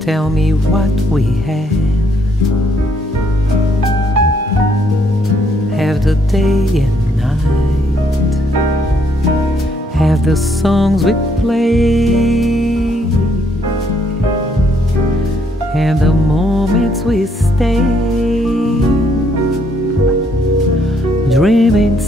Tell me what we have. Have the day and night. Have the songs we play. And the moments we stay.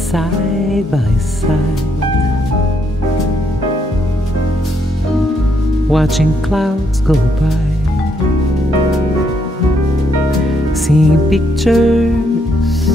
Side by side. Watching clouds go by. Seeing pictures,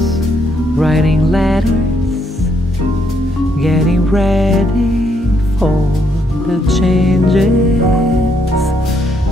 writing letters, getting ready for the changes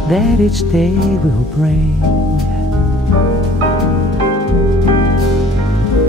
that each day will bring.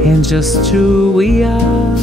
And just who we are,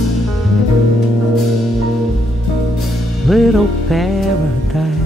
little paradise.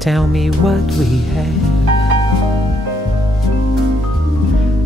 Tell me what we have.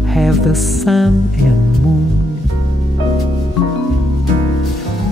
Have the sun and moon.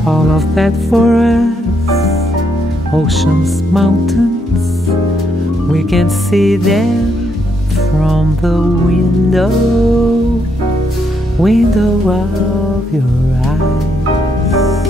All of that for us. Oceans, mountains. We can see them from the window. Window of your eyes.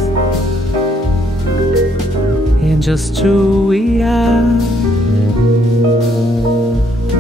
And just two we are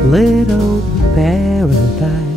little paradise.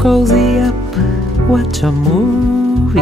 Cozy up, watch a movie.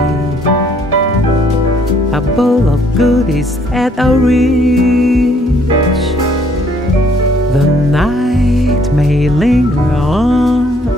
A bowl of goodies at our reach. The night may linger on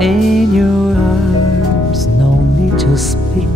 in your arms, no need to speak.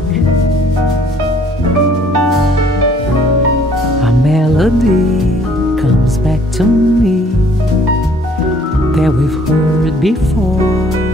A melody comes back to me that we've heard before.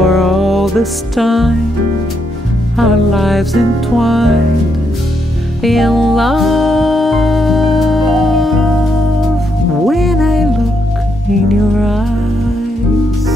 For all this time, our lives entwined in love. When I look in your eyes,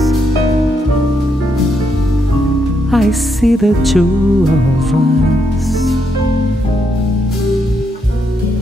I see the two of us,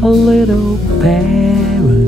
a little paradise.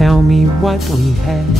Tell me what we have.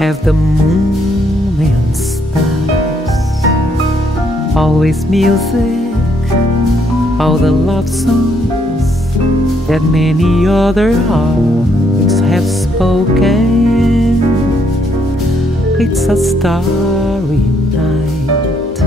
Have the moon and stars. Always music, all the love songs that many other hearts have spoken. It's a starry night,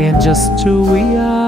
and just two we are